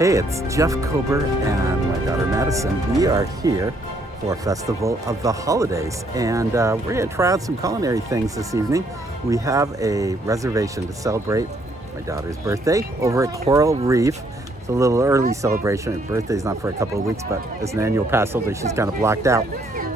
Hey, it's Jeff Kober and my daughter Madison. We are here for Festival of the Holidays, and uh, we're going to try out some culinary things this evening. We have a reservation to celebrate my daughter's birthday over at Coral Reef. It's a little early celebration. Her birthday's not for a couple of weeks, but as an annual pass holder, she's kind of blocked out.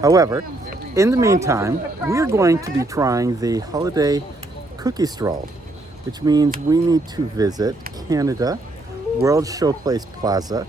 However, in the meantime, we're going to be trying the holiday cookie stroll, which means we need to visit Canada World Showplace Plaza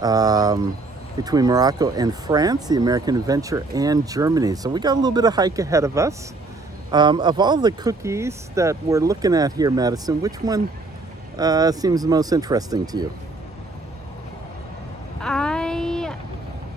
um, between Morocco and France, the American Adventure, and Germany. So we got a little bit of hike ahead of us. Um, of all the cookies that we're looking at here, Madison, which one uh, seems the most interesting to you? I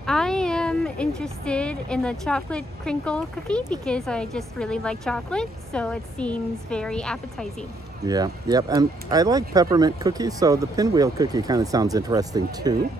I am interested in the chocolate crinkle cookie because I just really like chocolate, so it seems very appetizing. Yeah, yep. And I like peppermint cookies, so the pinwheel cookie kind of sounds interesting too.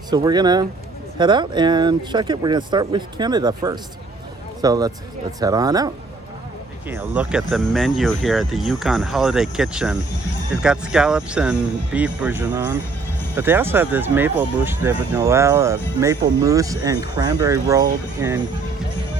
So we're gonna head out and check it. We're gonna start with Canada first. So let's let's head on out. Taking a look at the menu here at the Yukon Holiday Kitchen. They've got scallops and beef bourguignon, but they also have this maple bouche de Noël, a maple mousse and cranberry rolled in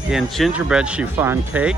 in gingerbread chiffon cake.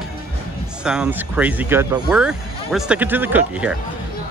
Sounds crazy good, but we're we're sticking to the cookie here.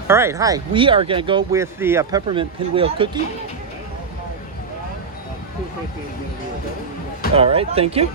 All right, hi. We are gonna go with the uh, peppermint pinwheel cookie. All right, thank you.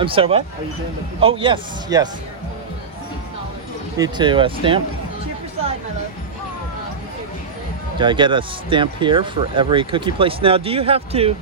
I'm sorry, what? Oh, yes, yes. Need to uh, stamp. I get a stamp here for every cookie place? Now, do you have to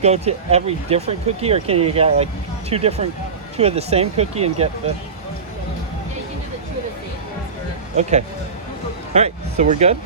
go to every different cookie, or can you get like two different, two of the same cookie and get the? Okay. All right, so we're good?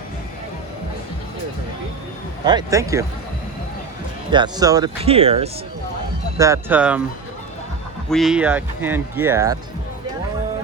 All right, thank you. Yeah, so it appears that um, we uh, can get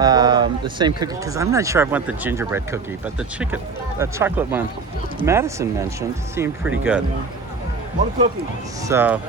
um, the same cookie because I'm not sure I want the gingerbread cookie, but the chicken, the chocolate one Madison mentioned seemed pretty good. One cookie. So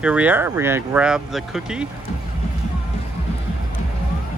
here we are. We're gonna grab the cookie.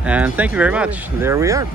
And thank you very much. There we are.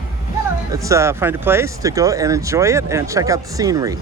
Let's uh, find a place to go and enjoy it and check out the scenery.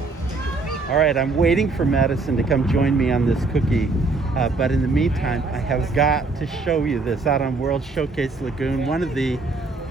All right, I'm waiting for Madison to come join me on this cookie. Uh, but in the meantime, I have got to show you this out on World Showcase Lagoon, one of the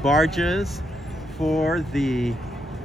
barges for the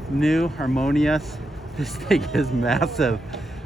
new Harmonious. This thing is massive.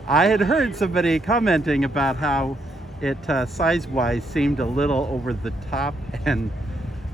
I had heard somebody commenting about how it uh, size-wise seemed a little over the top and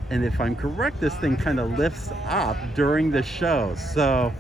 and if I'm correct, this thing kind of lifts up during the show. So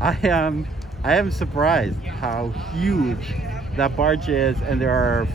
I am I am surprised how huge that barge is, and there are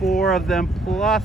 four of them plus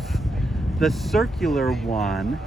the circular one.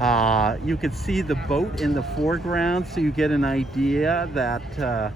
Uh, you can see the boat in the foreground, so you get an idea that uh,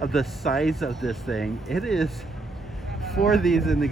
of the size of this thing. It is four of these in the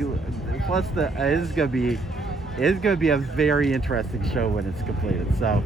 plus the is gonna be it's gonna be a very interesting show when it's completed. So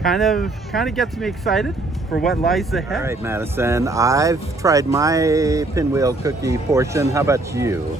kind of kind of gets me excited for what lies ahead. All right, Madison. I've tried my pinwheel cookie portion. How about you?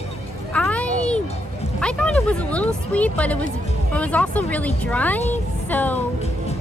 I I thought it was a little sweet, but it was it was also really dry. So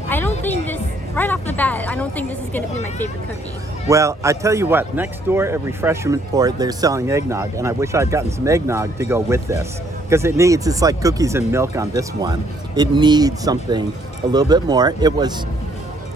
I don't think this right off the bat. I don't think this is going to be my favorite cookie. Well, I tell you what. Next door at Refreshment Port, they're selling eggnog, and I wish I'd gotten some eggnog to go with this because it needs. It's like cookies and milk on this one. It needs something a little bit more. It was.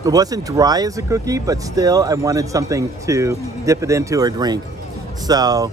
It wasn't dry as a cookie, but still, I wanted something to dip it into or drink. So,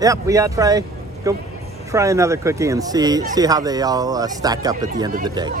yep, we gotta try. Go try another cookie and see see how they all uh, stack up at the end of the day.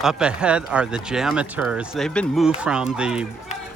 Up ahead are the JAMMitors. They've been moved from the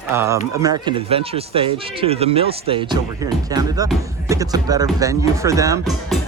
um, American Adventure stage to the Mill stage over here in Canada. I think it's a better venue for them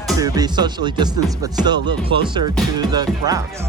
to be socially distanced, but still a little closer to the crowds.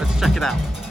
Let's check it out.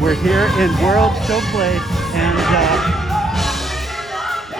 We're here in World Showplace and uh,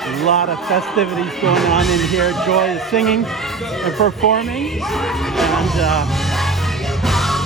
a lot of festivities going on in here. Joy is singing and performing and uh,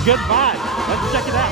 good vibes. Let's check it out.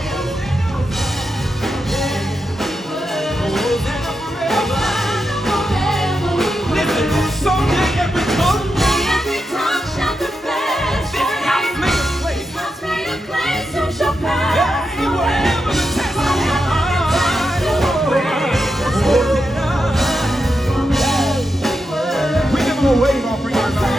Listen, someday every tongue Every tongue shall confess. this house made a place. House made a clay, so shall pass. Hey,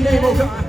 your name, oh God.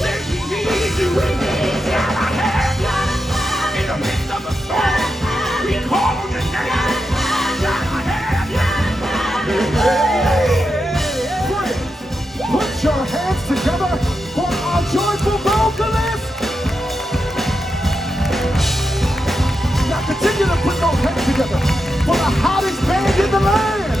For the hottest band in the land.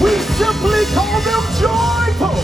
We simply call them joyful.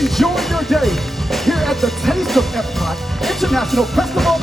Enjoy your day here at the Taste of Epcot International Festival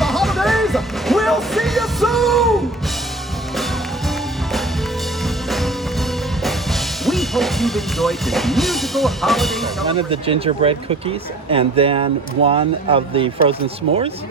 this musical holiday. One of the gingerbread cookies, and then one of the frozen s'mores,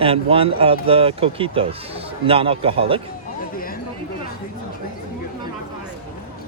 and one of the coquitos, non-alcoholic.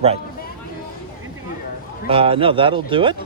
Right. Uh, no, that'll do it.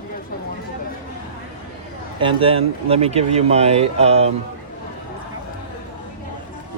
And then let me give you my um,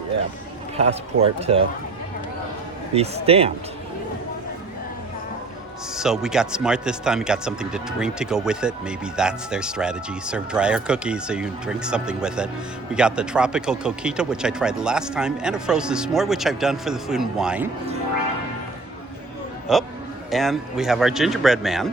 yeah passport to be stamped. So we got smart this time. We got something to drink to go with it. Maybe that's their strategy. Serve drier cookies so you drink something with it. We got the tropical coquito, which I tried last time, and a frozen s'more, which I've done for the food and wine. Oh, and we have our gingerbread man.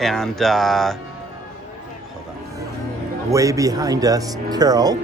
And uh, hold on. Way behind us, Carol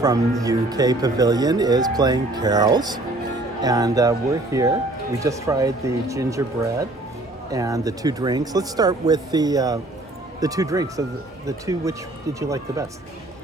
from the UK Pavilion is playing carols. And uh, we're here. We just tried the gingerbread and the two drinks. Let's start with the uh, the two drinks. So the, the two, which did you like the best?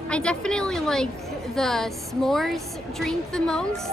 I definitely like the s'mores drink the most.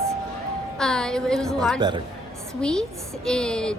Uh, it, it was a lot better. sweet. It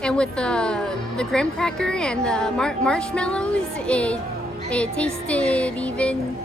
and with the the graham cracker and the mar- marshmallows, it it tasted even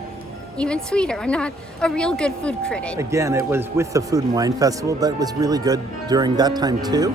even sweeter. I'm not a real good food critic. Again, it was with the Food and Wine Festival, but it was really good during that time too.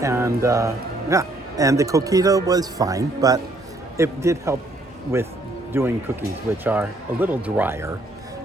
And uh, yeah, and the coquito was fine, but it did help with doing cookies, which are a little drier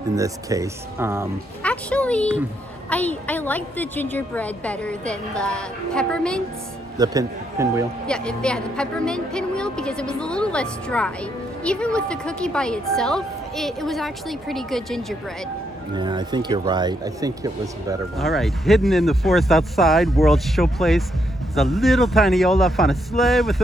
in this case. Um, Actually, Hmm. I I like the gingerbread better than the peppermint. the pin, pinwheel. Yeah, it, yeah, the peppermint pinwheel because it was a little less dry. Even with the cookie by itself, it, it was actually pretty good gingerbread. Yeah, I think you're right. I think it was a better one. All right, hidden in the forest outside World Showplace is a little tiny Olaf on a sleigh with a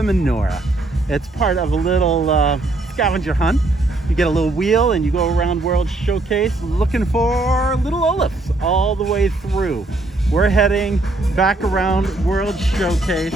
menorah. It's part of a little uh, scavenger hunt. You get a little wheel and you go around World Showcase looking for little Olafs all the way through. We're heading back around World Showcase.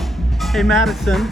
Hey, Madison,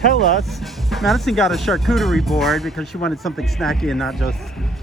tell us. Madison got a charcuterie board because she wanted something snacky and not just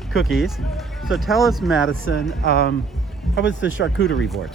cookies. So tell us, Madison, um, how was the charcuterie board?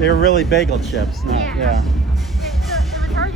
They were really bagel chips. Not, Yeah. yeah. it, it was hard.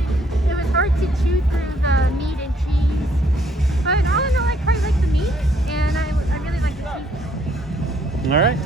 It was hard to chew through the meat and cheese. But all in all, I quite like the meat, and I, I really like the cheese. All right.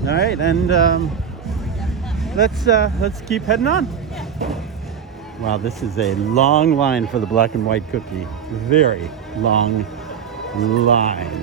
All right, and um, let's uh, let's keep heading on. Wow, this is a long line for the black and white cookie. Very long line.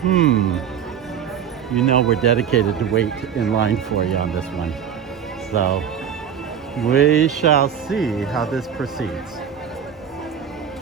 Hmm. You know we're dedicated to wait in line for you on this one. So we shall see how this proceeds.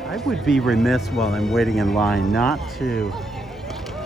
I would be remiss while I'm waiting in line not to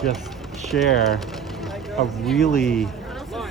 just share how really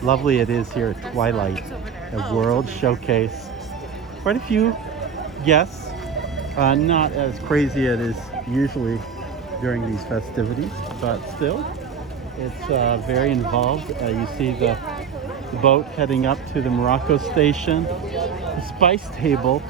lovely it is here at Twilight, a world showcase. Quite a few guests, uh, not as crazy as it is usually during these festivities, but still, it's uh, very involved. Uh, you see the, boat heading up to the Morocco station. The Spice Table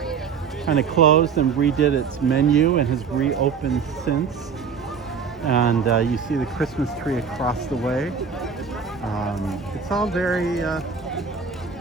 kind of closed and redid its menu and has reopened since. And uh, you see the Christmas tree across the way. Um, it's all very, uh,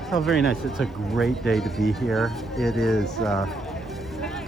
it's all very nice. It's a great day to be here. It is uh,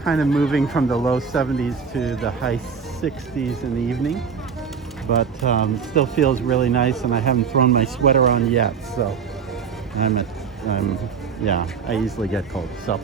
kind of moving from the low 70s to the high 60s in the evening, but um, still feels really nice. And I haven't thrown my sweater on yet, so I'm at, I'm, yeah, I easily get cold. So,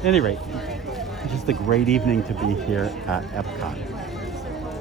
at any rate, just a great evening to be here at Epcot.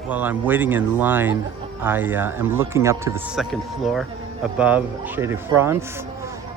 While I'm waiting in line, I uh, am looking up to the second floor above Chefs de France,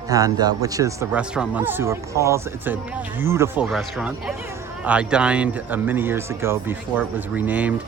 and uh, which is the restaurant Monsieur Paul's. It's a beautiful restaurant. I dined uh, many years ago before it was renamed,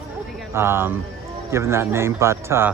um, given that name, but uh,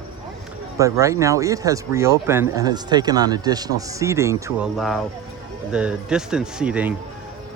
but right now it has reopened and has taken on additional seating to allow the distance seating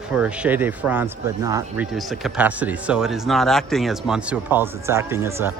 for Chefs de France, but not reduce the capacity. So it is not acting as Monsieur Paul's, it's acting as a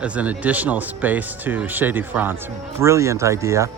as an additional space to Chefs de France. Brilliant idea.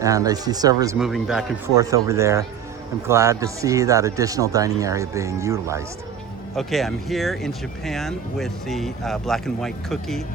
And I see servers moving back and forth over there. I'm glad to see that additional dining area being utilized. Okay, I'm here in Japan with the uh, black and white cookie.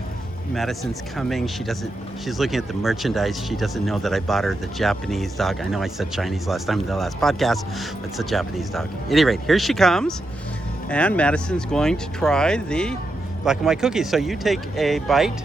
Madison's coming. She doesn't. She's looking at the merchandise. She doesn't know that I bought her the Japanese dog. I know I said Chinese last time in the last podcast, but it's a Japanese dog. At any rate, here she comes, and Madison's going to try the black and white cookie. So you take a bite,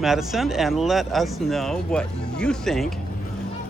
Madison, and let us know what you think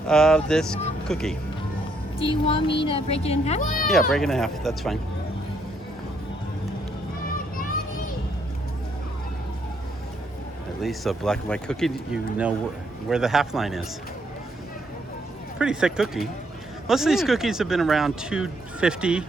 of this cookie. Do you want me to break it in half? Yeah, break it in half. That's fine. At least a black and white cookie, you know wh- where the half line is. Pretty thick cookie. Most of these cookies have been around 250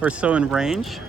or so in range.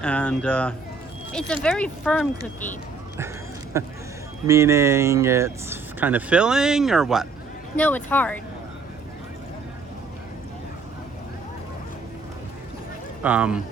And uh, It's a very firm cookie. meaning it's kind of filling or what? No, it's hard. Um,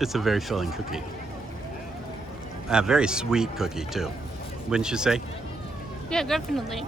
it's a very filling cookie. A very sweet cookie too, wouldn't you say? Yeah, definitely.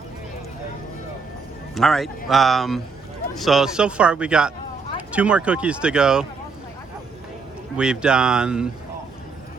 All right. Um, so so far we got two more cookies to go. We've done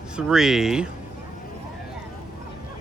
three.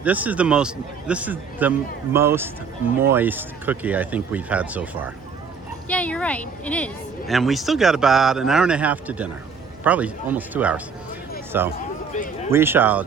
This is the most. This is the most moist cookie I think we've had so far. Yeah, you're right. It is. and we still got about an hour and a half to dinner probably almost two hours so we shall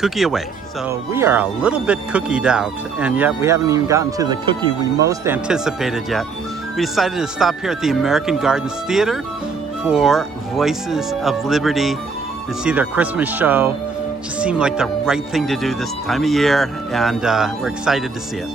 cookie away so we are a little bit cookied out and yet we haven't even gotten to the cookie we most anticipated yet we decided to stop here at the american gardens theater for voices of liberty to see their christmas show just seemed like the right thing to do this time of year and uh, we're excited to see it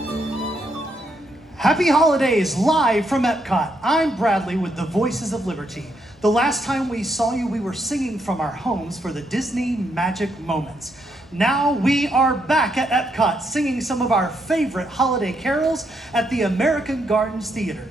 Happy holidays live from Epcot. I'm Bradley with the Voices of Liberty. The last time we saw you, we were singing from our homes for the Disney Magic Moments. Now we are back at Epcot singing some of our favorite holiday carols at the American Gardens Theater.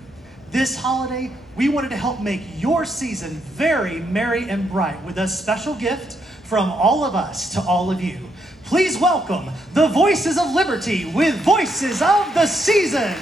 This holiday, we wanted to help make your season very merry and bright with a special gift from all of us to all of you. Please welcome the Voices of Liberty with Voices of the Season.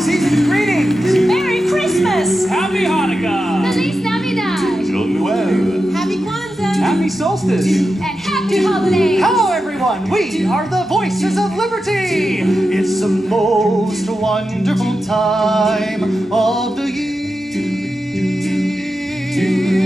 Season greetings. Merry Christmas! Happy Hanukkah! Feliz Navidad! Happy Kwanzaa! Happy solstice! And happy holidays! Hello, everyone. We are the Voices of Liberty. It's the most wonderful time of the year.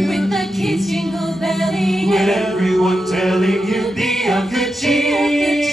With the kids jingle belling With everyone telling you be of good cheer.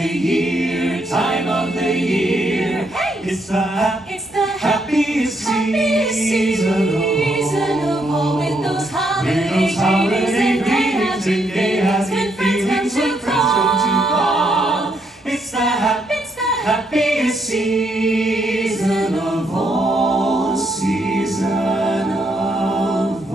The year, time of the year. It's the hap- It's the happiest happiest season of season of all. with those holiday those holiday greetings greetings and gay happy when feelings when to friends come to call. It's the hap- It's the happiest season of all, season of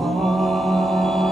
all.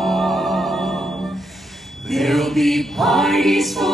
There'll be parties for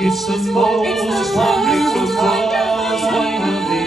It's the most it's the wonderful time of the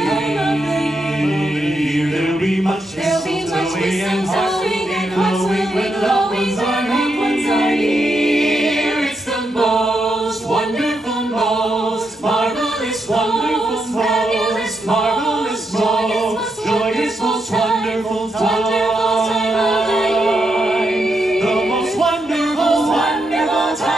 year. There'll be much There'll be much mistletoe and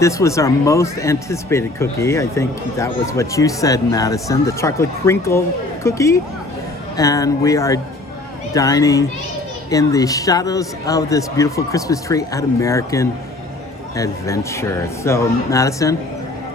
this was our most anticipated cookie. I think that was what you said, Madison, the chocolate crinkle cookie. And we are dining in the shadows of this beautiful Christmas tree at American Adventure. So, Madison,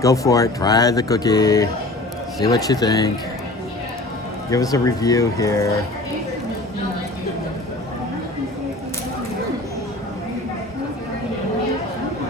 go for it. Try the cookie. See what you think. Give us a review here.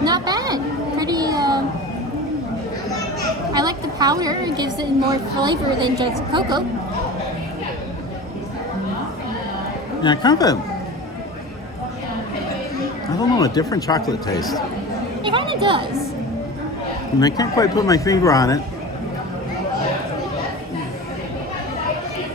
Not bad. Pretty, uh, I like It gives it more flavor than just cocoa. Yeah, kind of a, I don't know, a different chocolate taste. It kind of does. And I can't quite put my finger on it.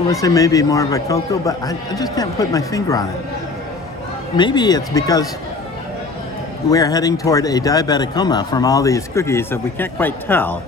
I would say maybe more of a cocoa, but I, I just can't put my finger on it. Maybe it's because we're heading toward a diabetic coma from all these cookies that we can't quite tell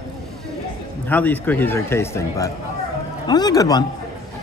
how these cookies are tasting. But it was a good one.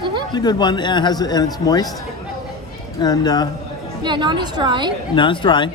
It's a good one. And it has and it's moist and uh, Yeah, not as dry. not as dry.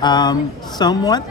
Um, somewhat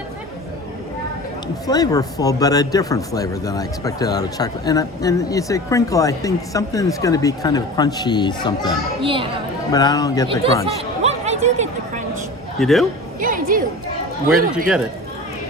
flavorful, but a different flavor than I expected out of chocolate. And I, and you say crinkle. I think something's going to be kind of crunchy, something. Yeah. But I don't get the crunch. ha- well, I do get the crunch. You do? Yeah, I do. Where did you get it?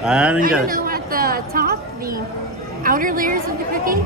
I didn't I get don't it. know at the top, the outer layers of the cookie.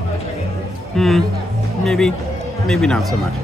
Hmm. Maybe, maybe not so much.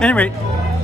Anyway,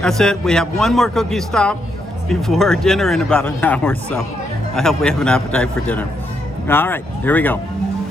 that's it. We have one more cookie stop before dinner in about an hour, so I hope we have an appetite for dinner. All right, here we go.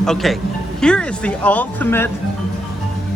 Okay, here is the ultimate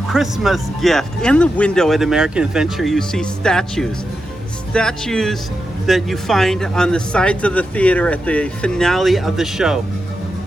Christmas gift. In the window at American Adventure, you see statues. Statues that you find on the sides of the theater at the finale of the show.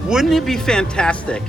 Wouldn't it be fantastic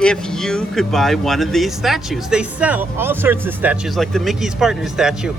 if you could buy one of these statues? They sell all sorts of statues, like the Mickey's Partner statue.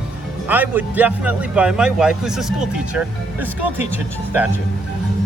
I would definitely buy my wife, who's a school teacher, a school teacher statue.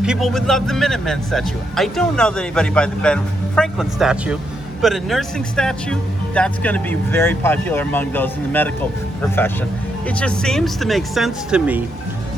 People would love the Minutemen statue. I don't know that anybody buy the Ben Franklin statue, but a nursing statue, that's going to be very popular among those in the medical profession. It just seems to make sense to me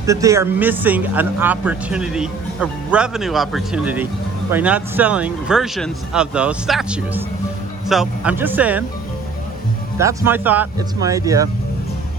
that they are missing an opportunity, a revenue opportunity, by not selling versions of those statues. So I'm just saying, that's my thought. It's my idea.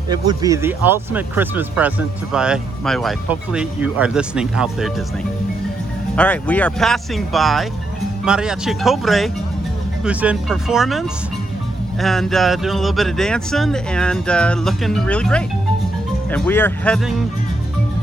It would be the ultimate Christmas present to buy my wife. Hopefully, you are listening out there, Disney. All right, we are passing by Mariachi Cobre, who's in performance and uh, doing a little bit of dancing and uh, looking really great. And we are heading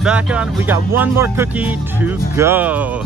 back on. We got one more cookie to go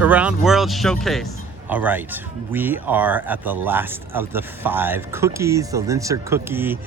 around World Showcase. All right, we are at the last of the five cookies, the Linzer cookie.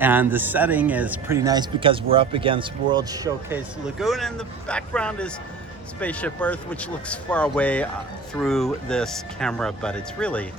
And the setting is pretty nice because we're up against World Showcase Lagoon, and the background is Spaceship Earth, which looks far away uh, through this camera, but it's really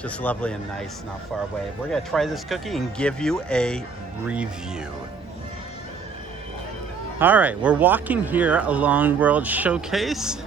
just lovely and nice, not far away. We're gonna try this cookie and give you a review. All right, we're walking here along World Showcase,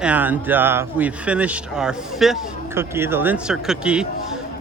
and uh, we've finished our fifth cookie, the Linzer cookie.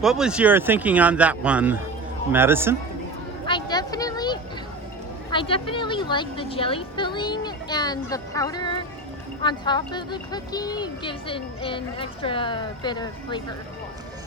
What was your thinking on that one, Madison? I definitely, I definitely like the jelly filling and the powder on top of the cookie gives it an extra bit of flavor.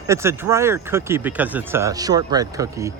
It's a drier cookie because it's a shortbread cookie,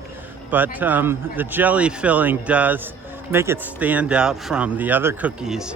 but um, the jelly filling does make it stand out from the other cookies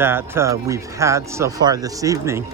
that uh, we've had so far this evening.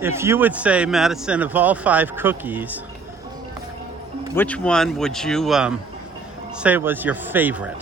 If you would say, Madison, of all five cookies, which one would you um, say was your favorite?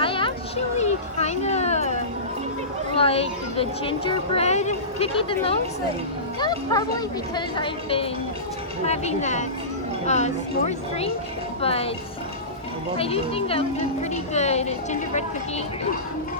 I actually kind of like the gingerbread cookie the most. That's probably because I've been having that uh, s'mores drink, but I do think that was a pretty good gingerbread cookie.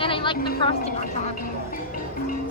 And I like the frosting on top.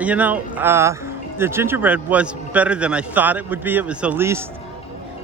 You know, uh, the gingerbread was better than I thought it would be. It was the least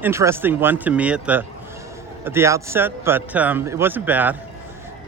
interesting one to me at the at the outset, but um, it wasn't bad.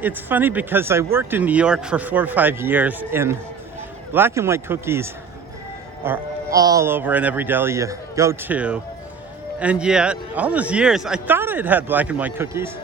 It's funny because I worked in New York for four or five years, and black and white cookies are all over in every deli you go to. And yet, all those years, I thought I'd had black and white cookies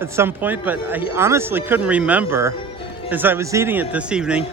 at some point, but I honestly couldn't remember as I was eating it this evening.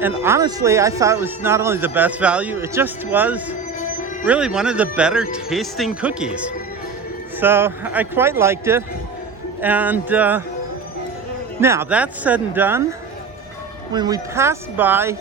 And honestly, I thought it was not only the best value, it just was really one of the better tasting cookies. So I quite liked it. And uh, now, that said and done, when we passed by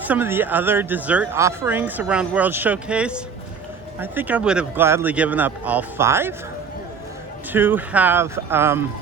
some of the other dessert offerings around World Showcase, I think I would have gladly given up all five to have um,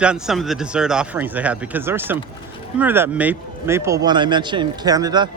done some of the dessert offerings they had because there were some. Remember that ma- maple one I mentioned in Canada?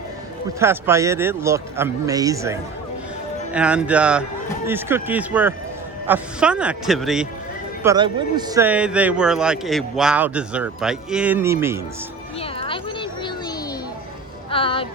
We passed by it, it looked amazing. And uh, these cookies were a fun activity, but I wouldn't say they were like a wow dessert by any means. Yeah, I wouldn't really uh,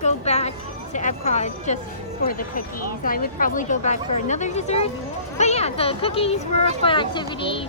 go back to Epcot just for the cookies. I would probably go back for another dessert. But yeah, the cookies were a fun activity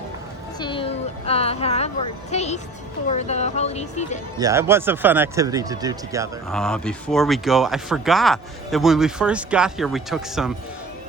to uh, have or taste for the holiday season. Yeah, it was a fun activity to do together. Uh, before we go, I forgot that when we first got here, we took some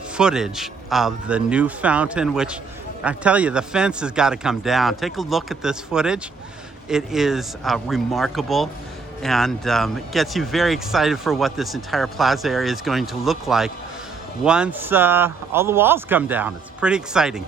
footage of the new fountain, which I tell you, the fence has got to come down. Take a look at this footage. It is uh, remarkable and um, it gets you very excited for what this entire plaza area is going to look like once uh, all the walls come down. It's pretty exciting.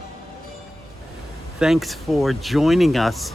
Thanks for joining us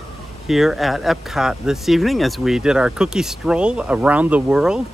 here at Epcot this evening as we did our cookie stroll around the world.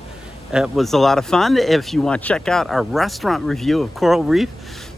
It was a lot of fun. If you want to check out our restaurant review of Coral Reef,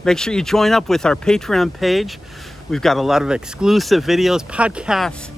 make sure you join up with our Patreon page. We've got a lot of exclusive videos, podcasts,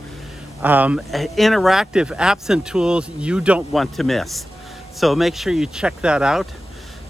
um, interactive apps and tools you don't want to miss. So make sure you check that out.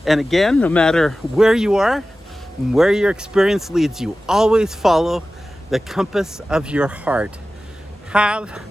And again, no matter where you are, where your experience leads you, always follow the compass of your heart. Have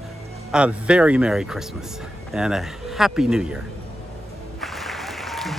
a very Merry Christmas and a Happy New Year.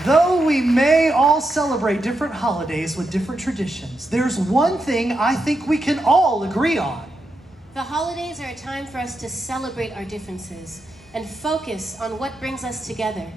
Though we may all celebrate different holidays with different traditions, there's one thing I think we can all agree on. The holidays are a time for us to celebrate our differences and focus on what brings us together.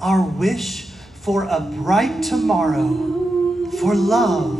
Our wish for a bright tomorrow, for love,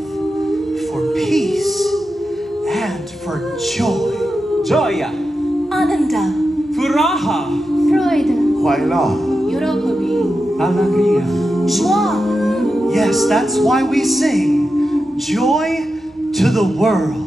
for peace, and for joy. joya, Ananda. Furaha. Freude. Huayla. Yorokobi. Alegria. Joie. Yes, that's why we sing joy to the world.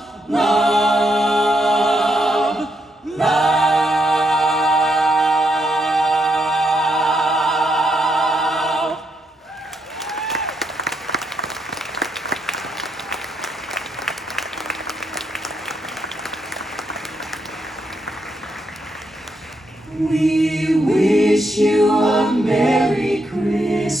We wish you a Merry Christmas.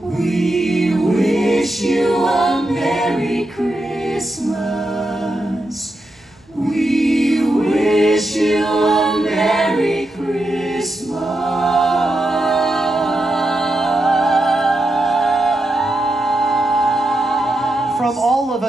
We wish you a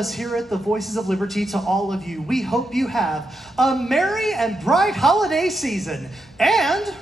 us here at the Voices of Liberty to all of you. We hope you have a merry and bright holiday season and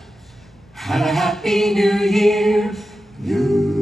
have a happy new year. You.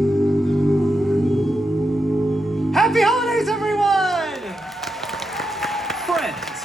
Happy holidays, everyone! Friends,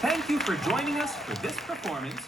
thank you for joining us for this performance